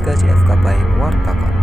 dikasih FKP Wartawan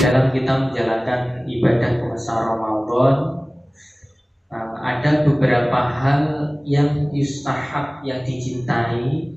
dalam kita menjalankan ibadah puasa Ramadan uh, ada beberapa hal yang yustahab yang dicintai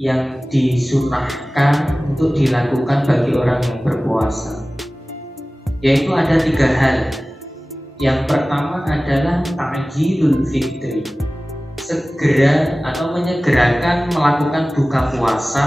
yang disunahkan untuk dilakukan bagi orang yang berpuasa. Yaitu ada tiga hal. Yang pertama adalah takjilul fitri. Segera atau menyegerakan melakukan buka puasa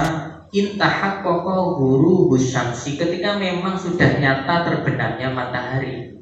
intahak pokok guru busyamsi ketika memang sudah nyata terbenamnya matahari.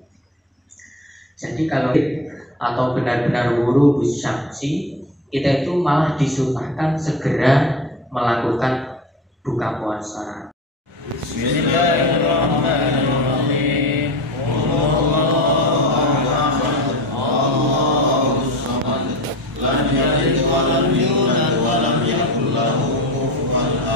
Jadi kalau atau benar-benar guru busyamsi kita itu malah disunahkan segera melakukan buka puasa. Bismillahirrahmanirrahim